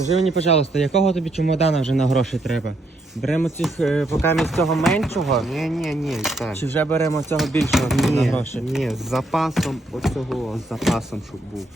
Скажи мені, пожалуйста, якого тобі чемодана вже на гроші треба? Беремо цих е, з цього меншого, Ні, ні, ні, так. чи вже беремо цього більшого на гроші? ні, з запасом оцього, з запасом, щоб був.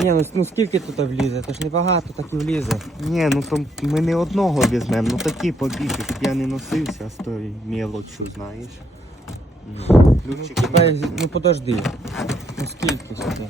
Ні, ну, ну скільки тут влізе? Це ж небагато, так і влізе. Ні, ну то ми не одного візьмемо, ну такі побільше, щоб я не носився з тою мелочю, знаєш. Ну, Ключик. Тепер, ну подожди. Ну скільки сюди?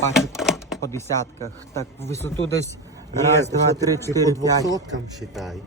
Пачок по десятках. Так, в висоту десь Ні, раз, ти два, що, три, ти чотири, по п'ять. двохсоткам считай.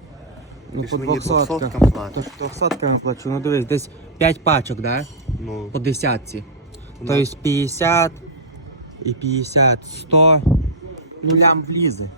Ну Ти ж по мені двохсоткам. двохсоткам платиш. Тож двохсотками плачу. Ну дивись, десь 5 пачок, да? Ну, По десятці. Ну. Тобто 50 і 50, 100. Ну лям влізе.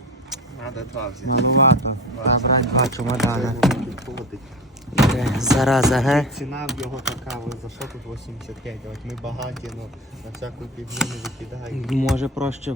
треба два взяти. Маловато. Там брать. Це воно підходить. Зараза, га? Ціна в його така, ви за що тут 85? От ми багаті, ну на всяку підміну викидаємо. Може проще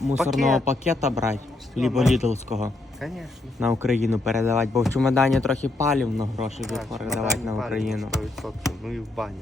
мусорного Пакет. пакета брати, либо лідовського. Звісно. На Україну передавати, бо в чемодані трохи палів на гроші будуть передавати на Україну. 100%, ну і в бані.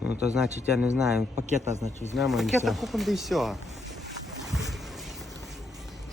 Ну то значить я не знаю, пакета значить і Пакета купимо да і все.